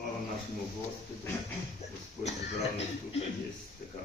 Слава нашому Господу. Господь зібрав нас тут, є така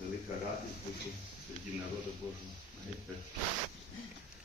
велика радість бути серед народу Божого.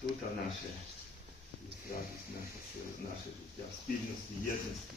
Тут а наше є радість, наша сила, наше життя, спільності, єдності.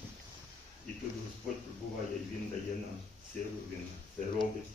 І тут Господь прибуває, і Він дає нам силу, Він це робить,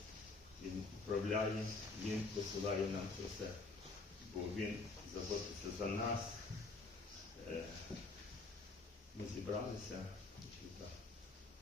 Він управляє, Він посилає нам про це, бо Він заботиться за нас. Е, Ми зібралися,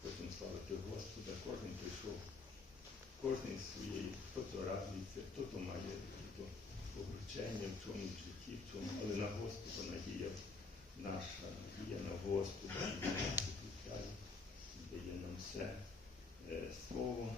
хочемо славити Господа, кожен прийшов, кожен своєї, хто то радується, хто то має хто облегчення в чомусь в житті, в чому, але на Господа надія наша, надія на Господа, дає нам все. Е, Слово,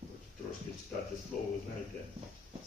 хочу трошки читати слово, знаєте,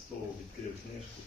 слово відкрив книжку,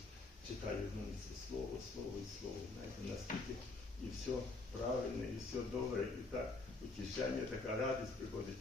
читаю мене це слово, слово і слово, знаєте, наскільки і все правильне, і все добре, і так утішення, така радість приходить.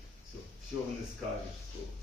Всього не скажеш,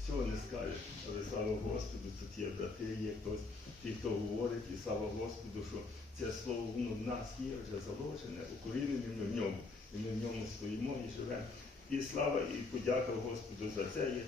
всього не скажеш, але слава Господу, тут є брати, є хтось, ті, хто говорить, і слава Господу, що це слово воно в нас є вже заложене, укорінені ми в ньому, і ми в ньому стоїмо і живемо. І слава, і подяка Господу за це є.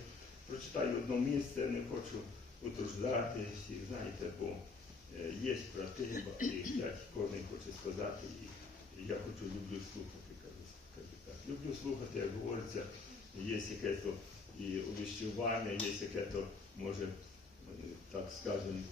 Прочитаю одне місце, не хочу утруждати всіх, знаєте, бо е, є брати, і кожен хоче сказати, і я хочу люблю слухати, кажу так. Люблю слухати, як говориться, є яке то і увіщування, є яке то, може, е, так скажемо,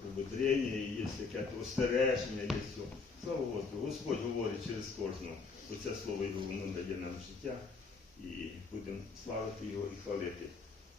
пробудрення, є яке то остереження, є все. Слава Господу, Господь говорить через кожного. Оце слово його воно дає нам життя і будемо славити його і хвалити.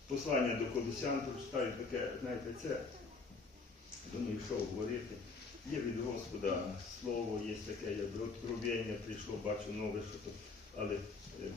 Послання до Колосян прочитаю таке, знаєте, це до них йшов говорити. Є від Господа слово, є таке, як откровення прийшло, бачу нове, що то, але е,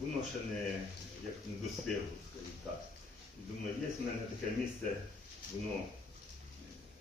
воно ще не як не достигло, скажімо так. Думаю, є в мене таке місце, воно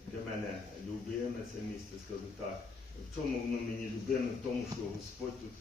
для мене любиме це місце, скажу так. В чому воно мені любиме? В тому, що Господь тут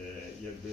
е, якби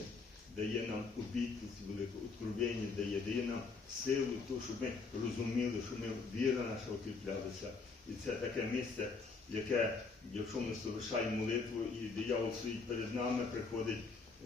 дає нам обітність велику, откровення дає, дає нам силу, ту, щоб ми розуміли, що ми віра наша укріплялася. І це таке місце, яке, якщо ми совершаємо молитву, і диявол стоїть перед нами, приходить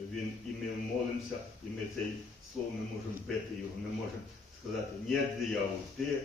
він, і ми молимося, і ми цей слово ми можемо бити його, ми можемо сказати, ні, диявол, ти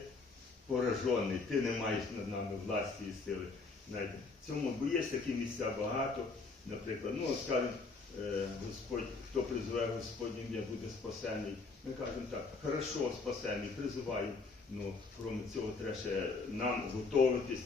поражений, ти не маєш над нами власті і сили. Знаєте, в цьому, бо є такі місця багато, наприклад, ну, скажімо, е, Господь, хто призиває Господнє ім'я, буде спасений. Ми кажемо так, хорошо спасений, призиваємо. Ну, крім цього, треба ще нам готуватись,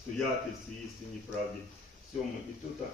стояти в цій істинній правді. В цьому і тут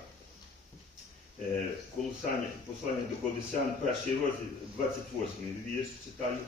е, колосання, послання до Колосян, перший розділ, 28 вірш читаю.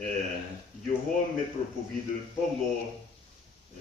Е, його ми проповідуємо Павло,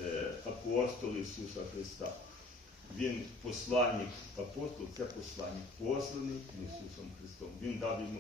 е, апостол Ісуса Христа. Він посланник, апостол це посланник, посланий Ісусом Христом. Він дав йому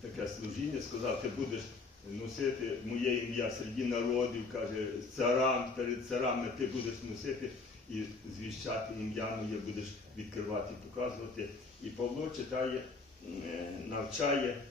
таке служіння, сказав, ти будеш носити моє ім'я серед народів, каже, царам, перед царами ти будеш носити і звіщати ім'я моє, будеш відкривати, показувати. І Павло читає, е, навчає,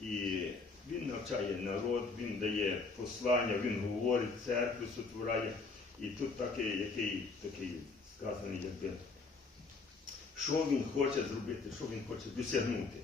і він навчає народ, він дає послання, він говорить, церкву сотворяє. І тут такий, який такий сказаний, якби, що він хоче зробити, що він хоче досягнути.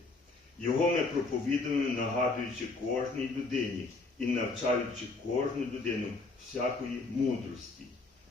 Його ми проповідуємо, нагадуючи кожній людині і навчаючи кожну людину всякої мудрості,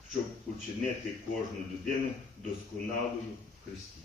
щоб учинити кожну людину досконалою в Христі.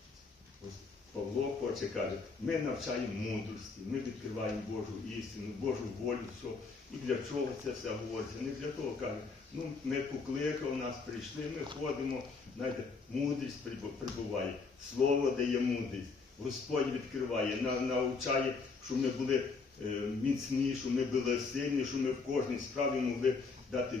Ось Павло хоче каже, ми навчаємо мудрості, ми відкриваємо Божу істину, Божу волю, що і для чого це все говориться. Не для того каже, ну ми покликав нас, прийшли, ми ходимо, знаєте, мудрість прибуває, слово дає мудрість. Господь відкриває, на- навчає, щоб ми були е, міцні, щоб ми були сильні, щоб ми в кожній справі могли дати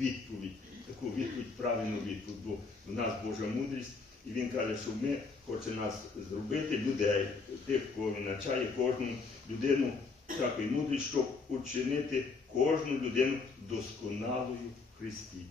відповідь, таку відповідь, правильну відповідь, бо в нас Божа мудрість, і він каже, що ми хоче нас зробити людей, тих, кого він навчає, кожну людину всякої мудрість, щоб учинити кожну людину досконалою в Христі.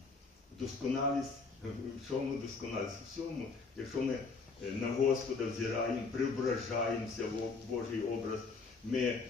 Досконалість, в чому досконалість? В всьому, якщо ми на Господа взираємо, преображаємося в Божий образ, ми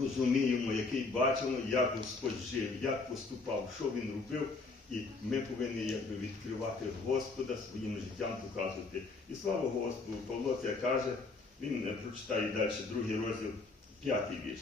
розуміємо, який бачимо, як Господь жив, як поступав, що він робив, і ми повинні якби відкривати Господа своїм життям показувати. І слава Господу, Павло це каже, він е, прочитає далі другий розділ п'ятий вірш.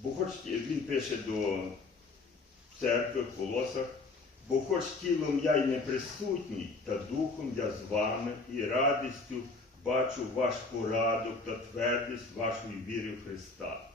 Бо хоч він пише до церкви в полосах, бо хоч тілом я й не присутній, та духом я з вами і радістю бачу ваш порадок та твердість вашої віри в Христа.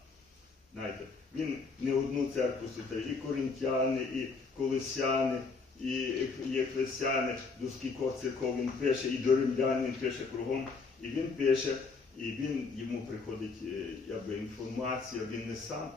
Знаєте, він не одну церкву святив, і коринтяни, і колосяни, і ефесяни, до скількох церков він пише, і до римлян він пише кругом. І він пише, і він йому приходить е, якби, інформація, він не сам.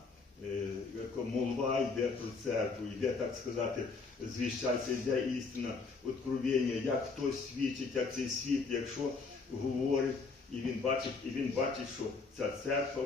е, Як молва йде про церкву, йде, так сказати, звіщається, йде істина, откровення, як хтось свідчить, як цей світ, якщо говорить, і він бачить, і він бачить, що ця церква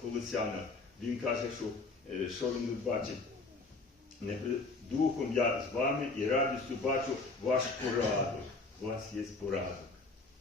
колосяна, він каже, що, е, що він бачить. Духом я з вами і радістю бачу ваш порадок. У вас є порадок.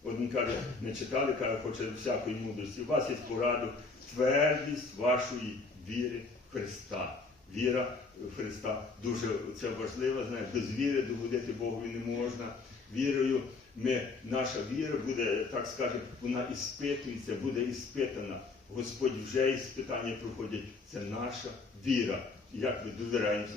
От він каже, не читали, каже, хоче всякої мудрості. У вас є порадок, твердість вашої віри в Христа. Віра в Христа дуже це важливо, знає, без віри догодити Богові не можна. Вірою ми, наша віра буде, так скажемо, вона іспитується, буде іспитана. Господь вже іспитання проходять. Це наша віра. Як ми довіряємося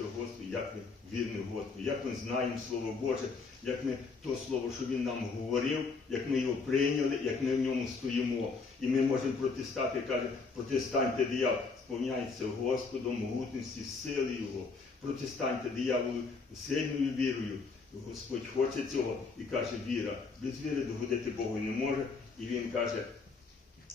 Господу, як ми вірні Господу, як ми знаємо Слово Боже, як ми то слово, що Він нам говорив, як ми його прийняли, як ми в ньому стоїмо. І ми можемо протистати, каже, протистаньте диявол, сповняється Господом, могутності, сили Його. Протистаньте дияволу сильною вірою. Господь хоче цього і каже, віра. Без віри догодити Богу не може. І Він каже,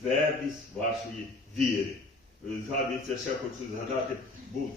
твердість вашої віри. Згадується, ще хочу згадати, був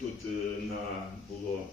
тут е, на було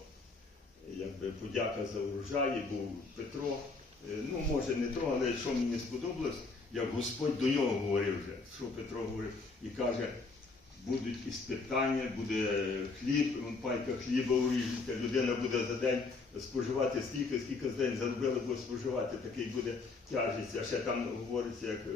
якби подяка за урожай, був Петро. Е, Ну, може, не то, але що мені сподобалось, як Господь до нього говорив вже, що Петро говорив, і каже, будуть іспитання, буде хліб, пайка хліба уріжеться, людина буде за день споживати стільки, скільки за день заробила, буде споживати, такий буде тяжість. А ще там говориться, як е,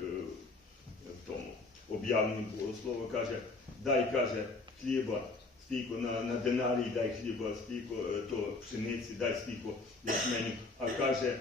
в тому об'явленні Богослова каже, дай каже хліба, стільки на, на динарій дай хліба, стільки е, то пшениці, дай стільки ячменю, а каже,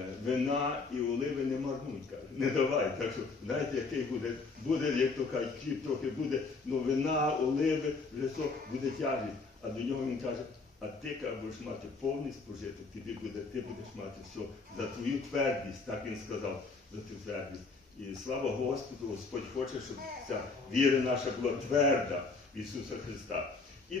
вина і оливи не марнуть, каже, не давай. Так що, знаєте, який буде, буде, як то кажуть, хліб трохи буде, ну вина, оливи, вже все, буде тяжість. А до нього він каже, а ти каже, будеш мати повний спожиток, тобі буде, ти будеш мати все за твою твердість, так він сказав, за твою твердість. І слава Господу, Господь хоче, щоб ця віра наша була тверда в Ісуса Христа. І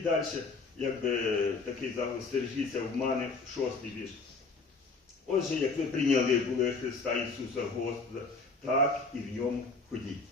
далі, якби такий загал, стережіться обмани, шостий вірш. Отже, як ви прийняли були Христа Ісуса Господа, так і в ньому ходіть.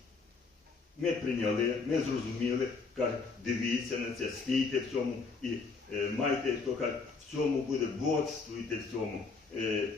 Ми прийняли, ми зрозуміли, каже, дивіться на це, стійте в цьому і е, майте, хто каже, в цьому буде, бодствуйте в цьому, е,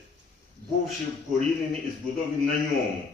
бувши вкорінені і збудовані на ньому,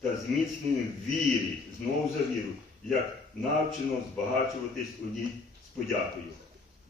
та зміцнені в вірі, знову за віру, як навчено збагачуватись у ній з подякою.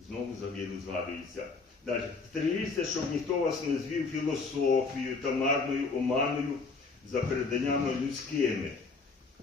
Знову за віру згадується. Далі. Стережіться, щоб ніхто вас не звів філософією та марною оманою за переданнями людськими,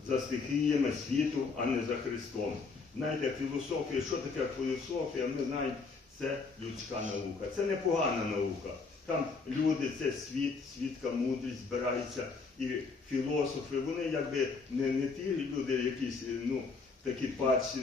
за стихіями світу, а не за Христом. Знаєте, філософія, що таке філософія? Ми знаємо, це людська наука. Це не погана наука. Там люди, це світ, світка мудрість збирається. І філософи, вони якби не, не ті люди, якісь ну, такі пачі,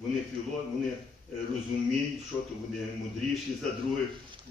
вони філо, вони розуміють, що то вони мудріші за других.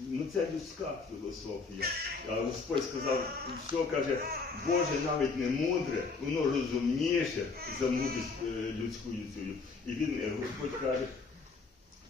Ну це людська філософія. А Господь сказав, що каже, Боже навіть не мудре, воно розумніше за мудрість е, людську цю. І він, е, Господь каже,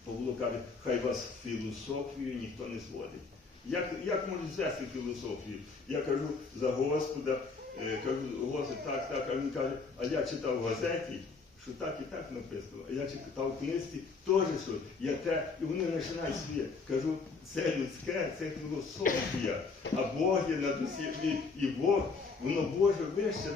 Павло каже, хай вас філософію ніхто не зводить. Як, як можуть звести філософію? Я кажу за Господа, е, кажу, Господь, так, так, а він каже, а я читав в газеті, що так і так написано. А я читав в книжці, теж що я те, і вони починають світ. Кажу, це людське, це філософія, а Бог є над усім. І, Бог, воно Боже вище,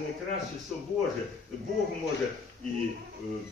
найкраще, що Боже. Бог може. І е,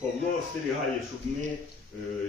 Павло остерігає, щоб ми,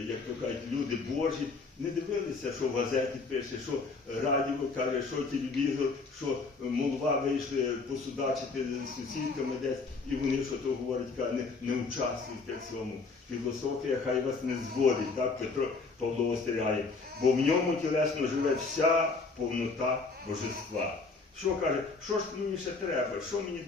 як то кажуть, люди Божі, не дивилися, що в газеті пише, що радіо каже, що телевізор, що молва вийшли посудачити з сусідками десь, і вони що то говорять, каже, не, не участвуйте в цьому. Філософія хай вас не зводить, так Петро Павло остерігає. Бо в ньому тілесно живе вся повнота божества. Що каже, що ж мені ще треба? Що мені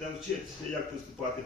навчитися, як поступати?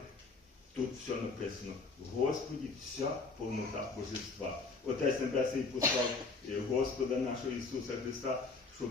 Тут все написано. В Господі вся повнота божества. Отець Небесний послав е, Господа нашого Ісуса Христа, щоб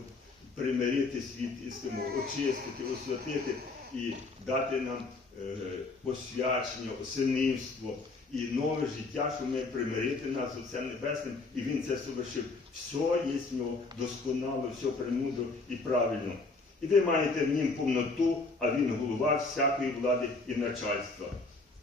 примирити світ із очистити, освятити і дати нам е, освячення, синівство і нове життя, щоб ми примирити нас з Отцем Небесним, і Він це совершив. Все є в нього досконало, все премудро і правильно. І ви маєте в нім повноту, а він голова всякої влади і начальства.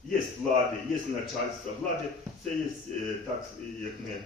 Є влади, є начальство. Влади це є е, так, як ми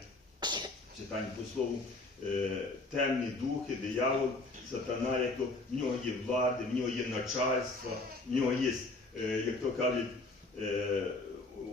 читаємо по слову, е, темні духи, диявол, сатана, як то в нього є влади, в нього є начальство, в нього є, е, як то кажуть,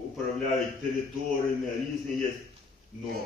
управляють територіями, різні є. Но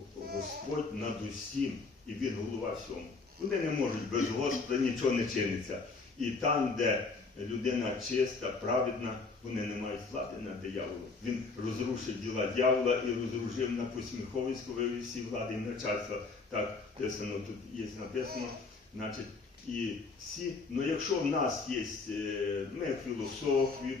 Господь над усім, і Він голова всьому. Вони не можуть без Господа нічого не чиниться. І там, де людина чиста, праведна, вони не мають влади над дияволом. Він розрушив діла дьявола і розрушив на посміховиську всі влади і начальства. Так писано, тут є написано, значить, і всі, ну якщо в нас є, е, ми філософію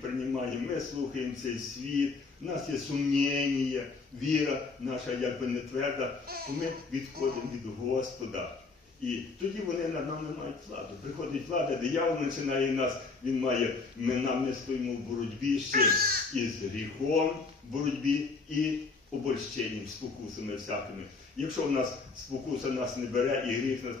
приймаємо, ми слухаємо цей світ, в нас є сумніння, віра наша якби не тверда, то ми відходимо від Господа. І тоді вони над нами мають владу. Приходить влада, диявол починає нас, він має, ми, нам стоїмо в боротьбі чим? Із гріхом боротьбі і обольщенням, спокусами всякими. Якщо в нас спокуса нас не бере і гріх нас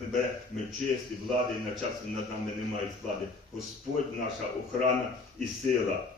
не бере, ми чисті, влади і на начальство над нами не мають влади. Господь наша охрана і сила.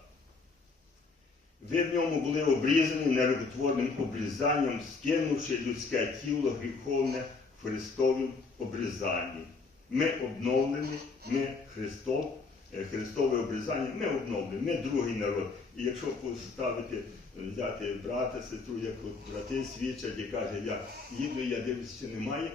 Ви в ньому були обрізані нерукотворним обрізанням, скинувши людське тіло гріховне в Христовім обрізанні. Ми обновлені, ми Христов, е, Христове обрізання, ми обновлені, ми другий народ. І якщо поставити, взяти брата, сестру, як брати свідчать і каже, я їду, я дивлюсь, чи немає,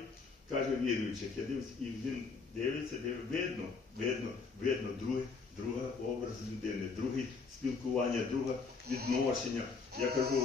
каже віруючих, я дивлюсь, і він дивиться, дивиться, видно, видно, видно, другий, друга образ людини, друге спілкування, друге відношення. Я кажу,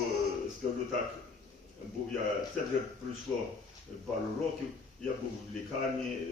е, скажу так, був я, це вже пройшло пару років, я був в лікарні е,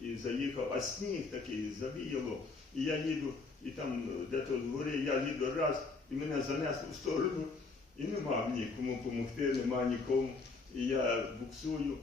і заїхав, а сніг такий завіяло, і я їду, і там е, де-то згори, я їду раз, і мене занесло в сторону, і нема мені кому допомогти, нема нікому. І я буксую,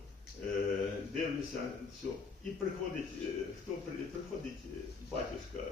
е, дивлюся, все. І приходить, хто приходить батюшка,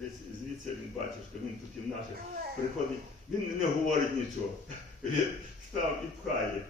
десь звідси він батюшка, він тут і в наших приходить, він не говорить нічого. Він став і пхає.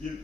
Він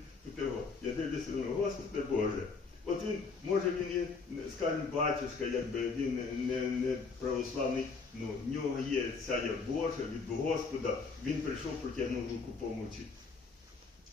я дивлюся, думаю, Господи Боже. От він, може він і, скажімо, батюшка, якби він не, не православний, ну в нього є ця Божа від Господа, він прийшов, протягнув руку помочі.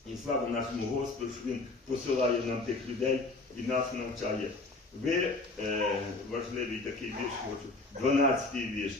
І слава нашому Господу, що Він посилає нам тих людей і нас навчає. Ви, е, важливий такий вірш, хочу, 12-й вірш.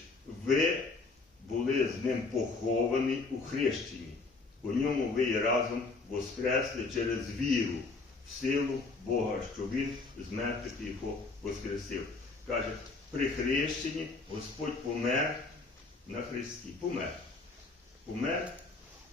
Ви були з ним поховані у хрещенні. У ньому ви і разом воскресли через віру в силу Бога, що Він з мертвих його воскресив. Каже, при хрещенні Господь помер на Христі. Помер. Помер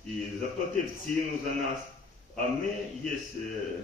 і заплатив ціну за нас. А ми є е,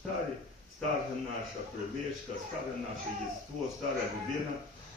старі, стара наша привичка, старе наше єство, стара людина.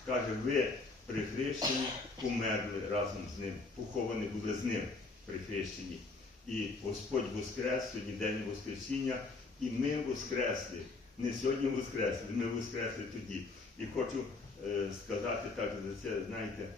Каже, ви при хрещенні померли разом з ним, поховані були з ним при хрещенні. І Господь воскрес, сьогодні день Воскресіння, і ми воскресли. Не сьогодні воскресли, ми воскресли тоді. І хочу е, сказати так, за це, знаєте,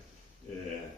е, е,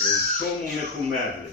в чому ми померли.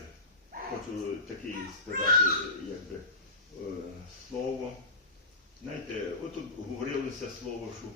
Хочу таке сказати, якби, е, слово. Знаєте, отут говорилося слово, що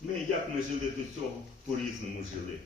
ми, як ми жили до цього, по-різному жили.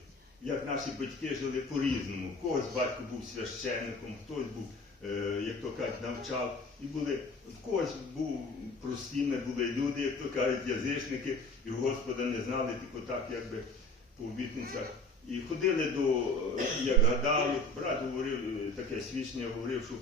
Як наші батьки жили по-різному. Когось батько був священником, хтось був, е, як то кажуть, навчав. І були, в когось був простіми, були люди, як то кажуть, язичники, і Господа не знали, тільки так, якби по обітницях. І ходили до, як гадали, брат говорив, таке свідчення говорив, що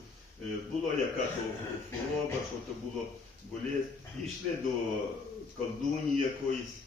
е, була яка то хвороба, що то було болезнь. І йшли до колдуні якоїсь,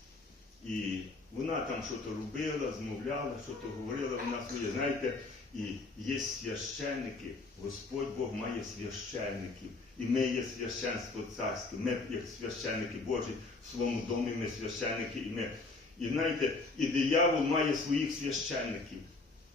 і вона там щось робила, змовляла, щось говорила, вона своє, знаєте, і є священники, Господь Бог має священників. І ми є священство царське, ми як священники Божі, в своєму домі ми священники, і ми. І знаєте, і диявол має своїх священників.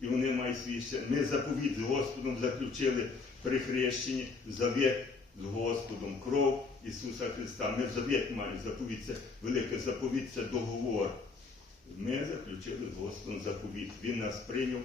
і вони мають свій ще. Ми заповіт з Господом заключили при хрещенні завіт з Господом, кров Ісуса Христа. Ми завіт маємо заповіт, це велике заповіт, це договор. Ми заключили з Господом заповіт. Він нас прийняв.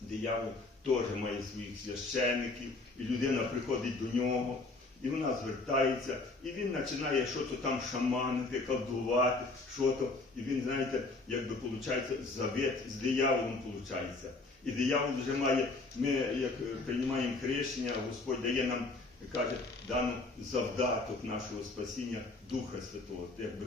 Диявол теж має своїх священників, і людина приходить до нього, і вона звертається, і він починає щось там шаманити, колдувати, що то. І він, знаєте, якби виходить, завет з дияволом виходить. І диявол вже має, ми як приймаємо хрещення, Господь дає нам, каже, дану завдаток нашого спасіння Духа Святого, якби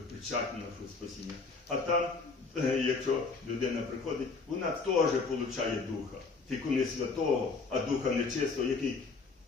печать нашого спасіння. А там, е, якщо людина приходить, вона теж отримує Духа. Тільки не святого, а Духа нечистого, який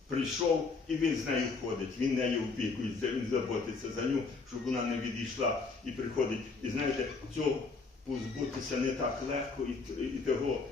прийшов і він з нею ходить, він нею опікується, він заботиться за ню, щоб вона не відійшла і приходить. І знаєте, цього позбутися не так легко і, і того.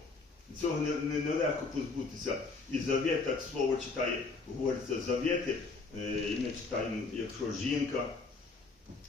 Цього не, не, легко позбутися. І завет, так слово читає, говориться завіти. Е, і ми читаємо, якщо жінка,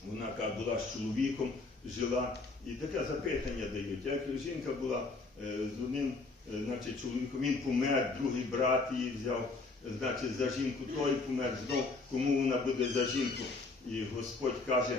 вона була з чоловіком, жила, і таке запитання дають. Як жінка була е, з одним е, значить, чоловіком, він помер, другий брат її взяв, значить, за жінку той помер, знов кому вона буде за жінку. І Господь каже,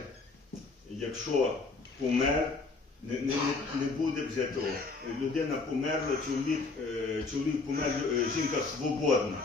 якщо помер, не, не, не- буде вже того. Людина померла, чоловік, е, чоловік помер, жінка свободна.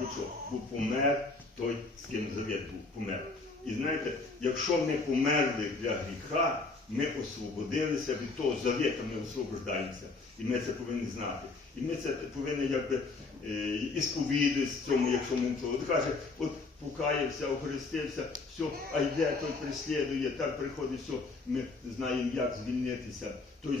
Ну що, бо помер той, з ким завет був, помер. І знаєте, якщо ми померли для гріха, ми освободилися від того завета, ми освобождаємося. І ми це повинні знати. І ми це повинні якби е, і сповідатися цьому, якщо ми того. От каже, от покаявся, охрестився, все, а йде, той преслідує, так приходить, все, ми знаємо, як звільнитися. Той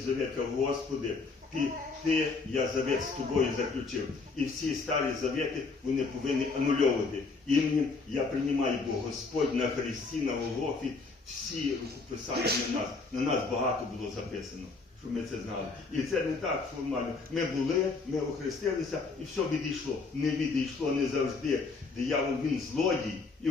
каже, Господи, ти, ти, я завет з тобою заключив. І всі старі завети вони повинні анульовувати. Імені я приймаю, бо Господь на Христі, на Голгофі, всі рукописання на нас. На нас багато було записано, щоб ми це знали. І це не так формально. Ми були, ми охрестилися, і все відійшло. Не відійшло не завжди. Диявол він злодій і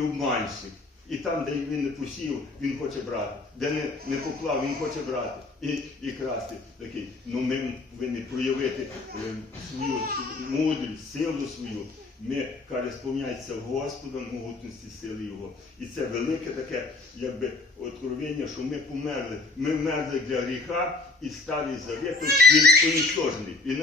обманщик. І там, де він не посів, він хоче брати. Де не, не поклав, він хоче брати і, і красти. Такий. Ну ми повинні проявити е, свою мудрість, силу свою. Ми, каже, сповняється Господом могутності сили Його. І це велике таке, якби откровення, що ми померли. Ми вмерли для гріха, і старий завет він унічтожений, він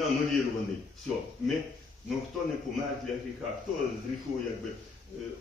анулірований. Все, ми, ну хто не помер для гріха, хто з гріху, якби е,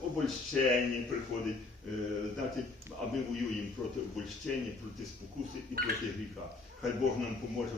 обольщення приходить, е, значить, а ми воюємо проти обольщення, проти спокуси і проти гріха. Хай Бог нам поможе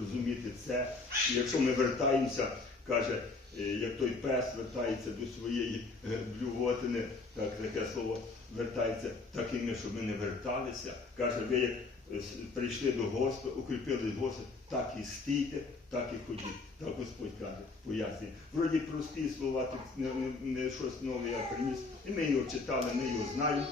розуміти це. І якщо ми вертаємося, каже, як той пес вертається до своєї е, блювотини, так таке слово вертається, так і ми, щоб ми не верталися. Каже, ви як е, прийшли до Господа, укріпили Господа, так і стійте, так і ходіть. Так Господь каже, пояснює. Вроді прості слова, тут не, не, не щось нове я приніс. І ми його читали, ми його знаємо,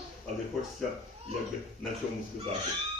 але хочеться якби на цьому сказати.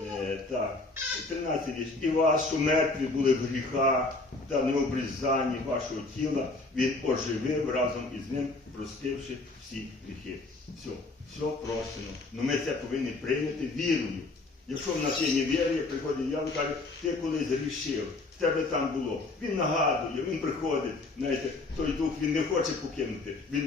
Е, так, 13 вірш. І вас, що мертві були в гріхах та необрізанні вашого тіла, він оживив разом із ним, простивши всі гріхи. Все, все прощено. Ну ми це повинні прийняти вірою. Якщо в нас є невір'я, приходить я каже, ти колись грішив, в тебе там було. Він нагадує, він приходить, знаєте, той дух він не хоче покинути. Він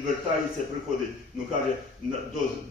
вертається, приходить, ну каже, «На-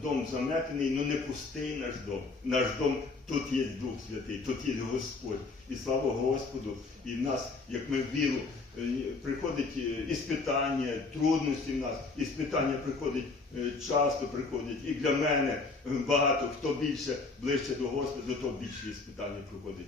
дом заметений, ну не пустий наш дом. Наш дом тут є Дух Святий, тут є Господь. І слава Господу, і в нас, як ми в віру, е, приходить е, іспитання, трудності в нас, іспитання приходить е, часто приходять. І для мене багато, хто більше ближче до Господа, до того більше іспитання приходить.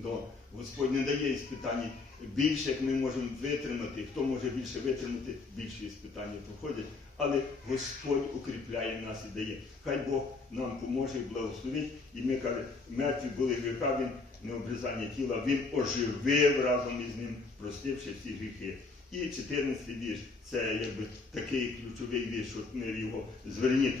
Но Господь не дає іспитань більше, як ми можемо витримати. Хто може більше витримати, більше іспитання проходять. Але Господь укріпляє нас і дає. Хай Бог нам поможе і благословить. І ми каже, мертві були гріха, він не обрізання тіла, він оживив разом із ним, простивши всі гріхи. І 14 вірш, це якби такий ключовий вірш, от ми його зверніть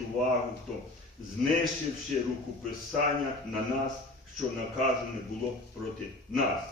увагу, хто знищивши рукописання на нас, що наказане було проти нас.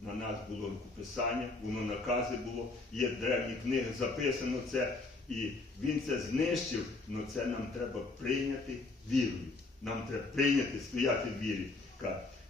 На нас було рукописання, воно накази було, є в древніх книгах записано це, і він це знищив, але це нам треба прийняти вірою. Нам треба прийняти, стояти в вірі.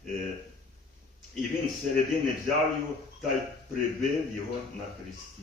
Е, І він з середини взяв його та й прибив його на хресті.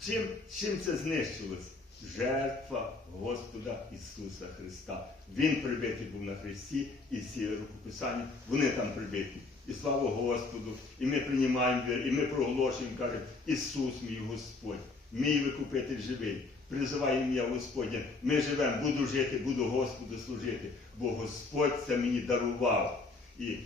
Чим, чим це знищилось? Жертва Господа Ісуса Христа. Він прибитий був на хресті, і ці рукописання, вони там прибиті. І слава Господу, і ми приймаємо віру, і ми проголошуємо, кажемо, Ісус мій Господь, мій викупитель живий. Призиває ім'я Господнє. Ми живемо, буду жити, буду Господу служити, бо Господь це мені дарував. І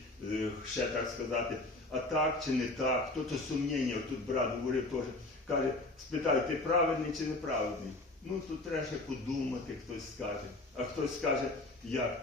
е, ще так сказати, а так чи не так, хто то сумніння, тут брат говорив теж, каже, спитаю, ти праведний чи неправедний? Ну тут треба ще подумати, хтось скаже. А хтось скаже, я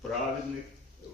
праведник,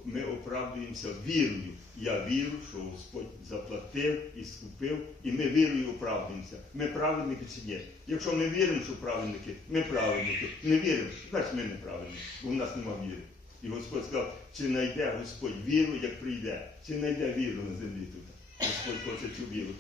ми оправдуємося вірою. Я вірю, що Господь заплатив і скупив, і ми вірою оправдуємося. Ми праведники чи ні? Якщо ми віримо, що праведники, ми праведники. Не віримо, значить ми не праведники, бо в нас немає віри. І Господь сказав, чи знайде Господь віру, як прийде, чи знайде віру на землі тут. Господь хоче цю віру.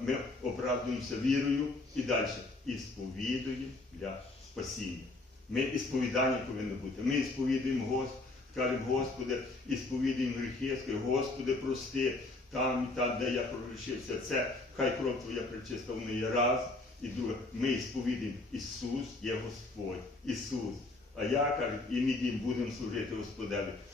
Ми оправдуємося вірою і далі. І сповідуємо для спасіння. Ми і сповідання повинно бути. Ми сповідуємо Господь, кажемо, Господи, і сповідуємо гріхи, скажемо, Господи, прости там там, де я прогрішився. Це хай кров Твоя причиста в неї раз. І друге, ми сповідуємо, Ісус є Господь. Ісус. А я кажу, і мій дім будемо служити Господеві.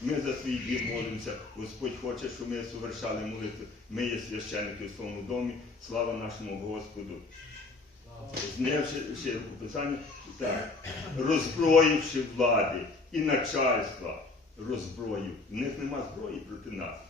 Ми за свій дім молимося. Господь хоче, щоб ми совершали молитву. Ми є священники в своєму домі. Слава нашому Господу. Зневши ще рукописання, так, роззброївши влади і начальства, роззброїв. В них нема зброї проти нас.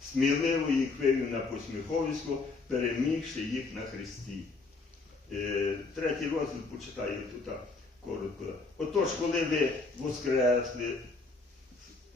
Сміливо їх вивів на посміховисько, перемігши їх на хресті. Е, третій розділ почитаю тут коротко. Отож, коли ви воскресли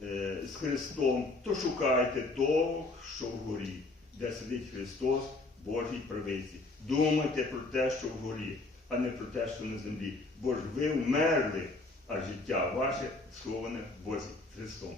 е, з Христом, то шукайте того, що вгорі, де сидить Христос, Божій правиці. Думайте про те, що вгорі, а не про те, що на землі. Бо ж ви вмерли, а життя ваше сховане в Бозі Христом.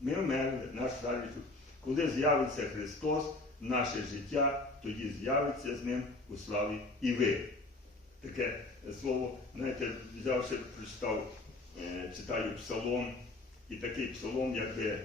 Ми вмерли, наш старий. Коли з'явиться Христос, наше життя, тоді з'явиться з ним у славі і ви. Таке слово, знаєте, взявши, прочитав, е, читаю псалом, і такий псалом, якби е,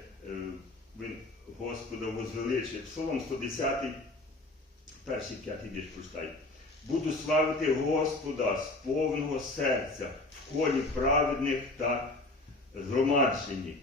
він Господа возвеличив. Псалом 110, перший п'ятий вірш прочитаю. Буду славити Господа з повного серця в колі праведних та згромаджені.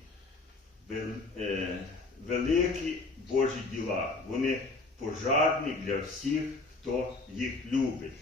Е, Великі Божі діла. Вони пожадні для всіх, хто їх любить.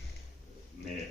Ми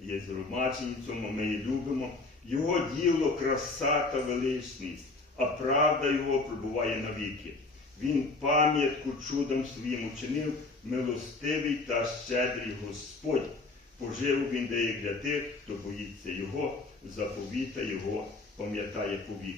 є згромаджені цьому, ми її любимо. Його діло краса та величність, а правда його пробуває навіки. Він пам'ятку чудом своїм учинив, милостивий та щедрий Господь. Пожив він деяк для тих, хто боїться Його, заповіта Його пам'ятає повік.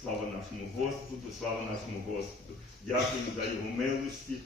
Слава нашому Господу, слава нашому Господу. Дякуємо за Його милості.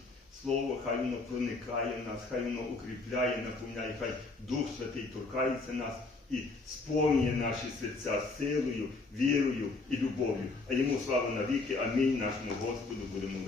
Слово, хай воно проникає в нас, хай воно укріпляє, наповняє, хай Дух Святий торкається нас і сповнює наші серця силою, вірою і любов'ю. А йому слава навіки. Амінь. Нашому Господу будемо.